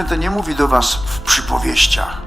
Święte nie mówi do was w przypowieściach,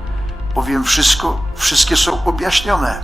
bowiem wszystko, wszystkie są objaśnione.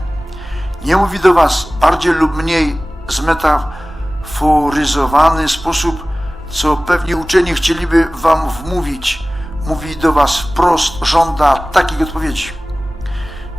Nie mówi do was bardziej lub mniej zmetaforyzowany sposób, co pewni uczeni chcieliby wam wmówić. Mówi do was wprost, żąda takich odpowiedzi.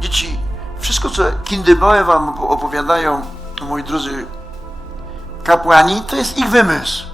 Dzieci, wszystko co Kindeboe wam opowiadają, moi drodzy kapłani, to jest ich wymysł.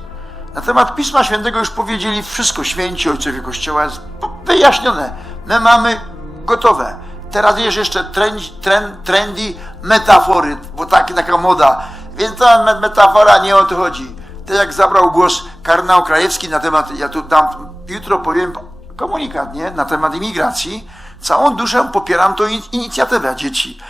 Na temat Pisma Świętego już powiedzieli wszystko. Święci ojcowie Kościoła jest wyjaśnione. My mamy gotowe. Teraz jest jeszcze trend, trend, trendy metafory, bo tak, taka moda. Więc ta me- metafora nie o to chodzi. Tak jak zabrał głos kardynał Krajewski na temat, ja tu dam, jutro powiem komunikat, nie? Na temat imigracji. Całą duszę popieram in- inicjatywę dzieci.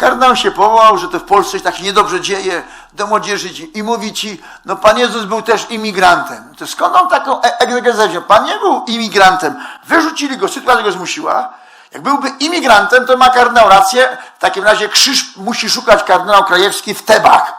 Kardynał się powołał, że to w Polsce się tak niedobrze dzieje, do młodzieży i mówi ci, no Pan Jezus był też imigrantem. To skąd on taką e- egzegezę wziął? Pan nie był imigrantem. Wyrzucili go, sytuacja go zmusiła. Jak byłby imigrantem, to ma kardynał rację. W takim razie krzyż musi szukać kardynał Krajewski w Tebach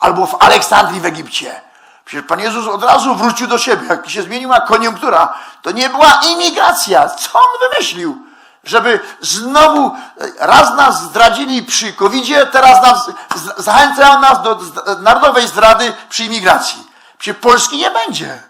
albo w Aleksandrii w Egipcie. Przecież Pan Jezus od razu wrócił do siebie. Jak się zmieniła koniunktura, to nie była imigracja. Co on wymyślił? Żeby znowu raz nas zdradzili przy covid teraz nas, zachęcają nas do narodowej zdrady przy imigracji. Przecież Polski nie będzie.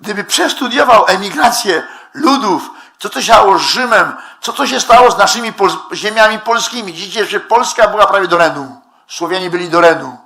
Gdyby przestudiował emigrację ludów, co to się stało z Rzymem, co to się stało z naszymi pol ziemiami polskimi. Widzicie, że Polska była prawie do Renu. Słowianie byli do Renu.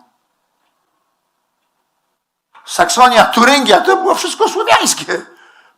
Saksonia, Turyngia, to było wszystko słowiańskie.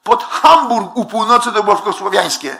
Pod Hamburg u północy to było wszystko słowiańskie.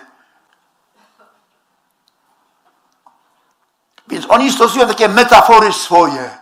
Więc oni stosują takie metafory swoje.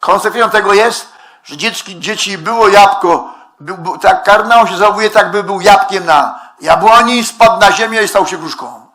Konsekwencją tego jest, że dziecki, dzieci było jabłko, był, był, tak kardynał się zachowuje tak, by był jabłkiem na jabłoni, spadł na ziemię i stał się gruszką.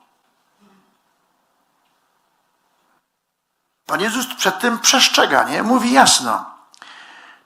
Pan Jezus przed tym przestrzega, nie? Mówi jasno.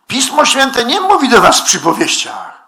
Pismo Święte nie mówi do was w przypowieściach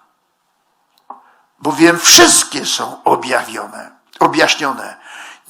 bowiem wszystkie są objawione, objaśnione.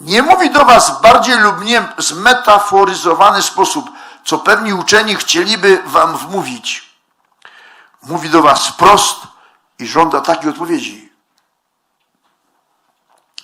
Nie mówi do was bardziej lub mniej zmetaforyzowany sposób, co pewni uczeni chcieliby wam wmówić. Mówi do was wprost i żąda takiej odpowiedzi.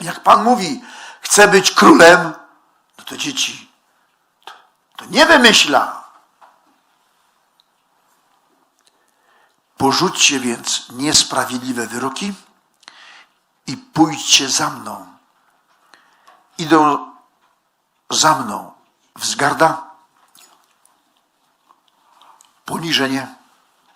Jak Pan mówi, chce być królem, no to dzieci, to, to nie wymyśla. Porzućcie więc niesprawiedliwe wyroki i pójdźcie za mną. Idą za mną wzgarda, poniżenie,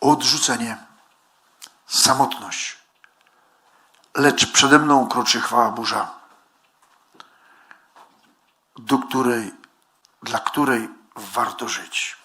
odrzucenie, samotność. Lecz przede mną kroczy chwała burza, do której, dla której warto żyć.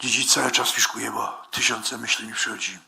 Dzieci cały czas fiszkuję, bo tysiące myśli mi przychodzi.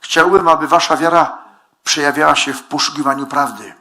Chciałbym, aby wasza wiara przejawiała się w poszukiwaniu prawdy.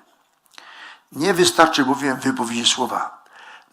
Nie wystarczy bowiem wypowiedzi słowa.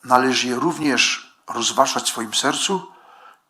Należy je również rozważać w swoim sercu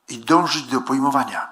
i dążyć do pojmowania.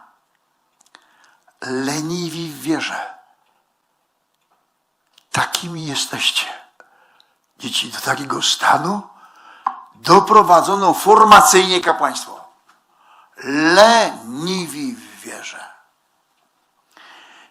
Leniwi w wierze. Takimi jesteście. Dzieci do takiego stanu doprowadzono formacyjnie kapłaństwo leniwi w wierze.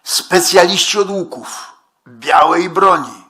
Specjaliści od łuków, białej broni,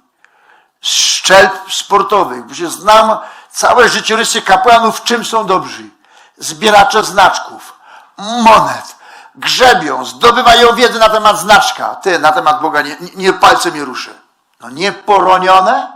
szczelb sportowych, bo się znam całe życiorysy kapłanów, w czym są dobrzy. Zbieracze znaczków, monet, grzebią, zdobywają wiedzę na temat znaczka. Ty, na temat Boga nie, nie, palcem nie ruszy. No nieporonione?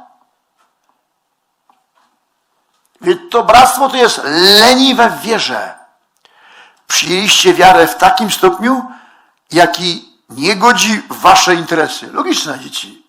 Więc to bractwo to jest leniwe w wierze przyjęliście wiarę w takim stopniu, jaki nie godzi w wasze interesy. Logiczne dzieci.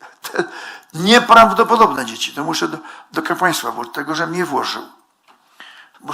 Nieprawdopodobne dzieci. To muszę do, do kapłaństwa, bo tego, że mnie włożył. Bo,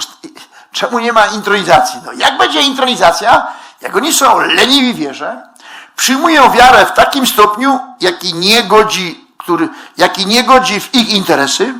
czemu nie ma intronizacji? No, jak będzie intronizacja? Jak oni są leniwi wierze, przyjmują wiarę w takim stopniu, jaki nie godzi, który, jaki nie godzi w ich interesy,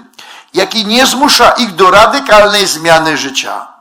jaki nie zmusza ich do radykalnej zmiany życia.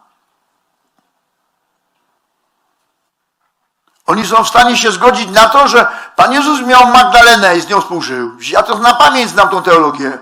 Oni są w stanie się zgodzić na to, że Pan Jezus miał Magdalenę i z nią współżył. Ja to na pamięć znam tą teologię.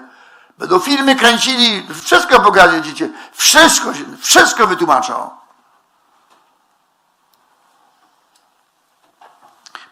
Będą filmy kręcili, wszystko pokażecie, wszystko, się- wszystko wytłumaczą.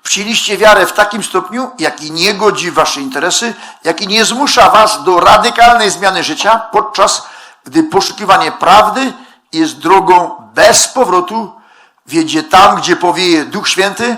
Przyjęliście wiarę w takim stopniu, jaki nie godzi wasze interesy, jaki nie zmusza was do radykalnej zmiany życia, podczas gdy poszukiwanie prawdy jest drogą bez powrotu, wiedzie tam, gdzie powieje Duch Święty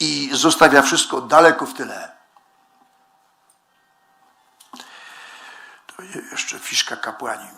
i zostawia wszystko daleko w tyle. To jeszcze fiszka kapłani.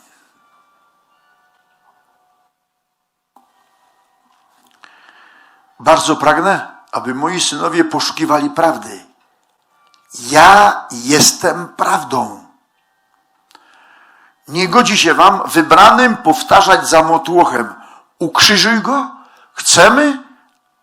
Bardzo pragnę, aby moi synowie poszukiwali prawdy. Ja jestem prawdą. Nie godzi się wam wybranym powtarzać za motłochem: Ukrzyżuj go, chcemy,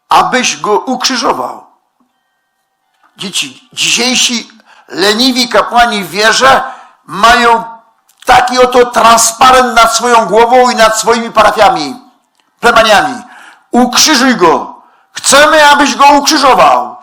abyś go ukrzyżował. Dzieci, dzisiejsi leniwi kapłani w wierze mają taki oto transparent nad swoją głową i nad swoimi parafiami, plebaniami. Ukrzyżuj go. Chcemy, abyś go ukrzyżował.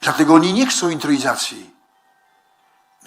Dlatego oni nie chcą intronizacji.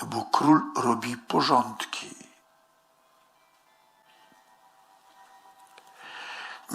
No bo król robi porządki.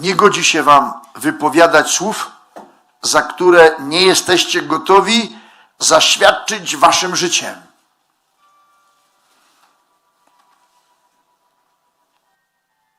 Nie godzi się wam wypowiadać słów, za które nie jesteście gotowi zaświadczyć waszym życiem.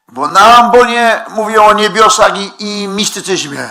Bo na ambonie mówią o niebiosach i, i mistycyzmie,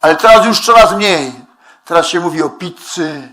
ale teraz już coraz mniej. Teraz się mówi o pizzy,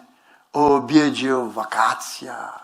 o obiedzie, o wakacjach.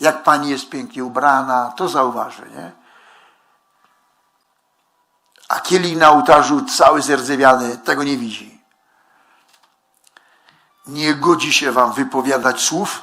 Jak pani jest pięknie ubrana, to zauważy, nie? A kielich na ołtarzu cały zerdzewiany, tego nie widzi. Nie godzi się wam wypowiadać słów,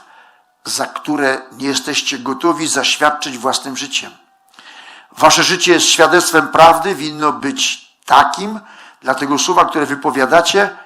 za które nie jesteście gotowi zaświadczyć własnym życiem. Wasze życie jest świadectwem prawdy, winno być takim, dlatego słowa, które wypowiadacie,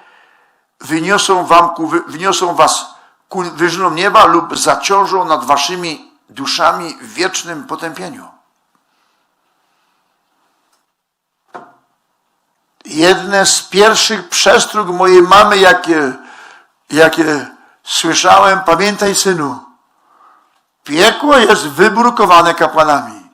wyniosą, wam ku, wy- wyniosą was ku wyżynom nieba lub zaciążą nad waszymi duszami w wiecznym potępieniu. Jedne z pierwszych przestróg mojej mamy, jakie, jakie słyszałem, pamiętaj synu, piekło jest wybrukowane kapłanami.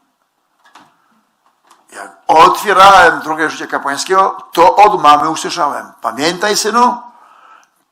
Jak otwierałem drogę życia kapłańskiego, to od mamy usłyszałem. Pamiętaj, synu,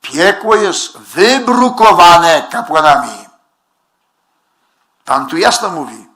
piekło jest wybrukowane kapłanami. Pan tu jasno mówi.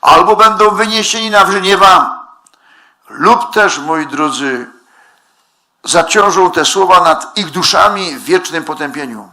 Albo będą wyniesieni na wrzyniewa, lub też, moi drodzy, zaciążą te słowa nad ich duszami w wiecznym potępieniu.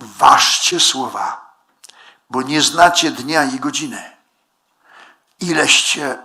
Ważcie słowa bo nie znacie dnia i godziny. Ileście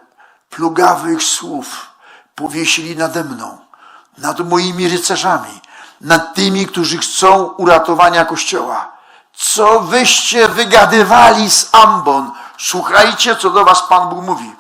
plugawych słów powiesili nade mną, nad moimi rycerzami, nad tymi, którzy chcą uratowania Kościoła. Co wyście wygadywali z ambon? Słuchajcie, co do was Pan Bóg mówi.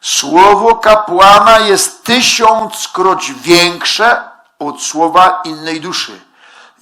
Słowo kapłana jest tysiąckroć większe od słowa innej duszy.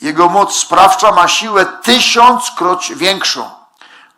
Jego moc sprawcza ma siłę tysiąckroć większą.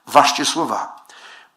Ważcie słowa,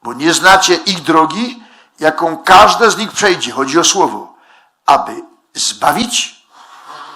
bo nie znacie ich drogi, jaką każde z nich przejdzie. Chodzi o słowo, aby zbawić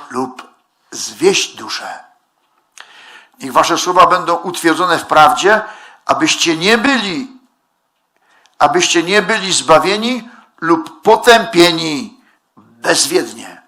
lub zwieść duszę. Niech wasze słowa będą utwierdzone w prawdzie, abyście nie byli, abyście nie byli zbawieni lub potępieni bezwiednie.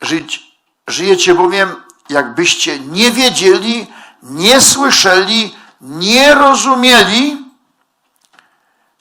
Żyć, żyjecie bowiem, jakbyście nie wiedzieli, nie słyszeli, nie rozumieli,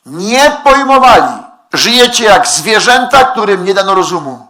nie pojmowali. Żyjecie jak zwierzęta, którym nie dano rozumu.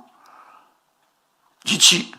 Dzieci,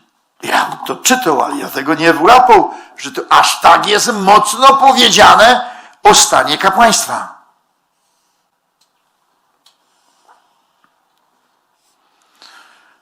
ja to czytał, ale ja tego nie wyłapał, że to aż tak jest mocno powiedziane o stanie kapłaństwa.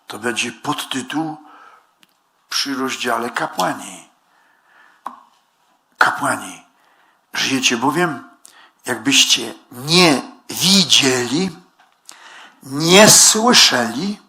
To będzie podtytuł przy rozdziale kapłani. Kapłani, żyjecie bowiem, jakbyście nie widzieli, nie słyszeli,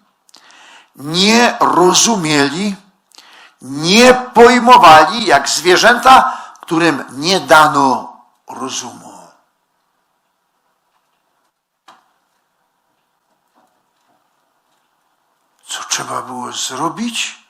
nie rozumieli, nie pojmowali, jak zwierzęta, którym nie dano rozumu. trzeba było zrobić,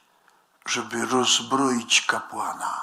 żeby rozbroić kapłana?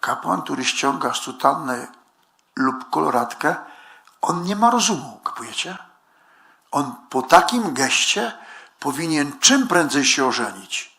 Kapłan, który ściąga sutannę lub koloratkę, on nie ma rozumu, kapujecie? On po takim geście powinien czym prędzej się ożenić.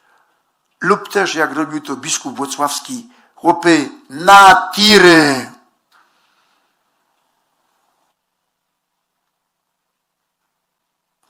Lub też, jak robił to biskup włocławski, chłopy na tiry.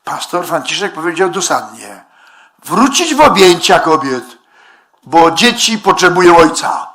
Pastor Franciszek powiedział dosadnie, wrócić w objęcia kobiet, bo dzieci potrzebują ojca.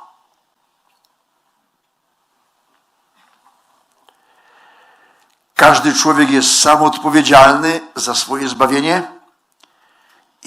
Każdy człowiek jest sam odpowiedzialny za swoje zbawienie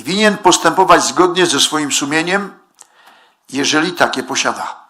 winien postępować zgodnie ze swoim sumieniem, jeżeli takie posiada.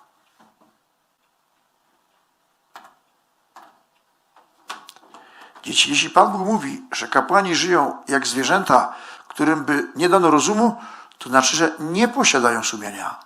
Dzieci, jeśli Pan Bóg mówi, że kapłani żyją jak zwierzęta, którym by nie dano rozumu, to znaczy, że nie posiadają sumienia.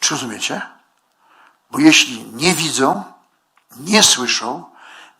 Czy rozumiecie? Bo jeśli nie widzą, nie słyszą,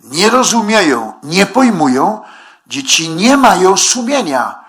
nie rozumieją, nie pojmują, dzieci nie mają sumienia.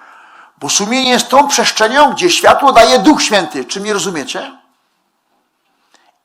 Bo sumienie jest tą przestrzenią, gdzie światło daje Duch Święty. Czy mnie rozumiecie?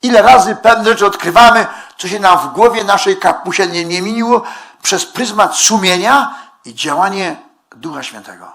Ile razy pewne rzeczy odkrywamy, co się nam w głowie naszej kapusie nie, nie miniło, przez pryzmat sumienia i działanie Ducha Świętego.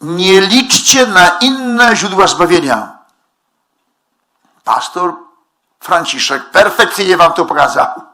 Nie liczcie na inne źródła zbawienia. Pastor Franciszek perfekcyjnie wam to pokazał.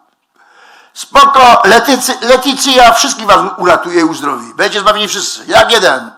Spoko, Letycy, Letycja wszystkich was uratuje i uzdrowi. Będziecie zbawieni wszyscy, jak jeden.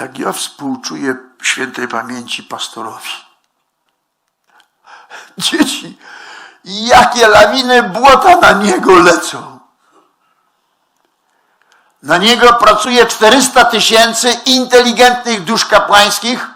Jak ja współczuję świętej pamięci pastorowi. Dzieci, jakie lawiny błota na niego lecą. Na niego pracuje 400 tysięcy inteligentnych dusz kapłańskich,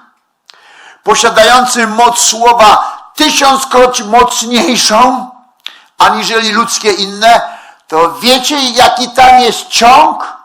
posiadający moc słowa tysiąckroć mocniejszą aniżeli ludzkie inne, to wiecie jaki tam jest ciąg?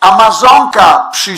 Amazonka przy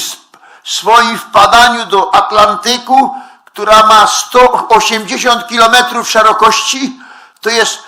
swoim wpadaniu do Atlantyku, która ma 180 kilometrów szerokości, to jest,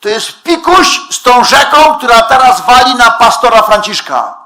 to jest pikuś z tą rzeką, która teraz wali na pastora Franciszka.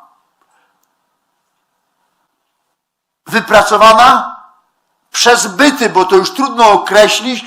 Wypracowana przez byty, bo to już trudno określić,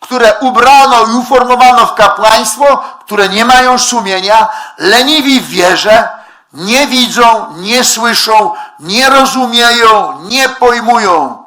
które ubrano i uformowano w kapłaństwo, które nie mają sumienia, leniwi w wierze, nie widzą, nie słyszą, nie rozumieją, nie pojmują.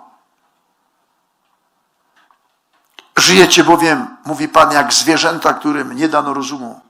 Żyjecie bowiem, mówi Pan, jak zwierzęta, którym nie dano rozumu.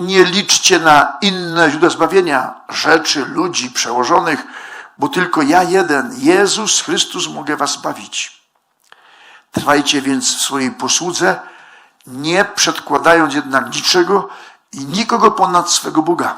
Nie liczcie na inne źródła zbawienia, rzeczy, ludzi, przełożonych, bo tylko ja jeden, Jezus Chrystus, mogę was bawić. Trwajcie więc w swojej posłudze, nie przedkładając jednak niczego i nikogo ponad swego Boga.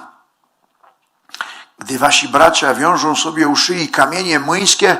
Gdy wasi bracia wiążą sobie u szyi kamienie młyńskie,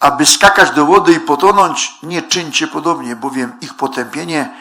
aby skakać do wody i potonąć, nie czyńcie podobnie, bowiem ich potępienie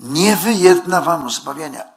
nie wyjedna wam zbawienia.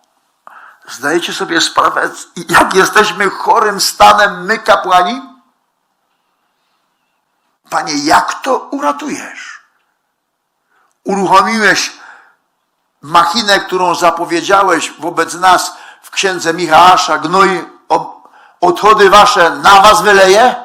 Zdajecie sobie sprawę, jak jesteśmy chorym stanem my kapłani? Panie, jak to uratujesz? Uruchomiłeś machinę, którą zapowiedziałeś wobec nas w księdze Michała, gnój, odchody wasze na was wyleje?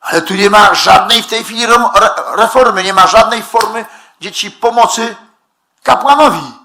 Ale tu nie ma żadnej w tej chwili reformy, nie ma żadnej formy dzieci pomocy kapłanowi.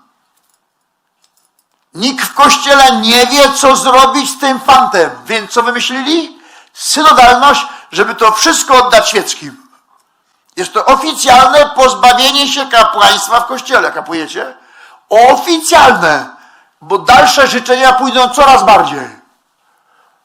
Nikt w kościele nie wie, co zrobić z tym fantem. Więc co wymyślili? Synodalność, żeby to wszystko oddać świeckim. Jest to oficjalne pozbawienie się kapłaństwa w kościele, kapujecie? Oficjalne, bo dalsze życzenia pójdą coraz bardziej.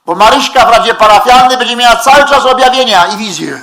Bo Maryśka w Radzie Parafialnej będzie miała cały czas objawienia i wizje.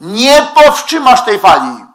Nie powstrzymasz tej fali.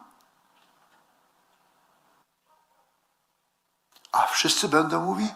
A wszyscy będą mówić,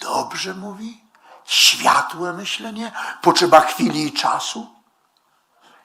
Dobrze mówi? Światłe myślenie? Potrzeba chwili i czasu?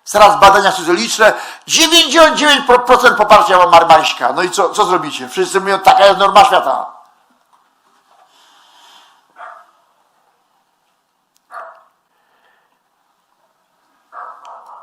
Zaraz badania socjologiczne, 99% poparcia ma Marmańska. No i co, co zrobicie? Wszyscy mówią, taka jest norma świata.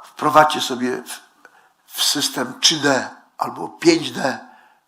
Wprowadźcie sobie w, w system 3D albo 5D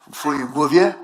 w twojej głowie.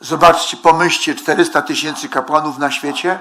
Zobaczcie, pomyślcie, 400 tysięcy kapłanów na świecie,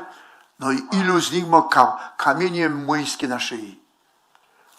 no i ilu z nich ma ka- kamienie młyńskie na szyi.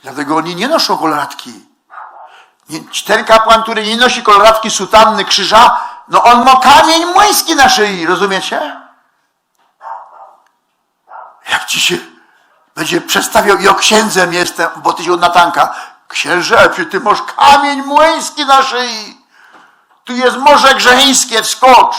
Dlatego oni nie noszą koloratki. Ten kapłan, który nie nosi koloratki, sutanny, krzyża, no on ma kamień młyński na szyi, rozumiecie? Jak ci się będzie przedstawiał, ja księdzem jestem, bo ty się od Natanka. Księże, ty masz kamień młyński na szyi? Tu jest Morze Grzechińskie, wskocz.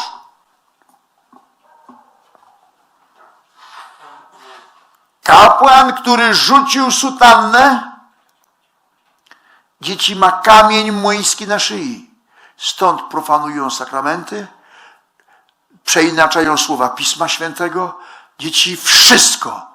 Kapłan, który rzucił sutannę, dzieci ma kamień młyński na szyi. Stąd profanują sakramenty, przeinaczają słowa Pisma Świętego. Dzieci wszystko,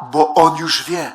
bo on już wie,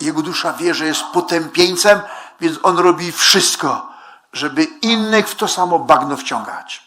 jego dusza wie, że jest potępieńcem, więc on robi wszystko, żeby innych w to samo bagno wciągać.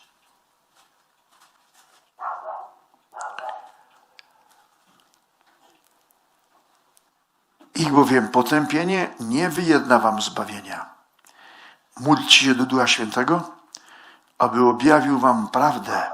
Ich bowiem potępienie nie wyjedna wam zbawienia. Módlcie się do Ducha Świętego, aby objawił wam prawdę.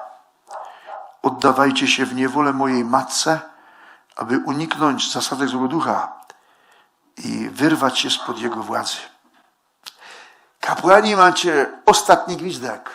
Oddawajcie się w niewolę mojej matce, aby uniknąć zasadek złego ducha i wyrwać się spod jego władzy. Kapłani macie ostatni gwizdek.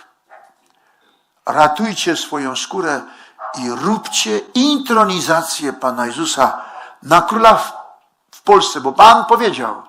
Ratujcie swoją skórę i róbcie intronizację Pana Jezusa na króla w, Polsce, bo Pan powiedział,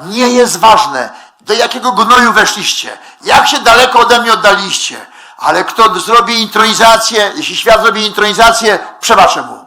nie jest ważne, do jakiego gnoju weszliście, jak się daleko ode mnie oddaliście, ale kto zrobi intronizację, jeśli świat zrobi intronizację, przebaczę mu.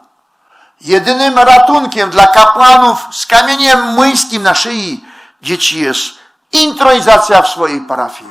Jedynym ratunkiem dla kapłanów z kamieniem młyńskim na szyi dzieci jest intronizacja w swojej parafii.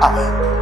Amen.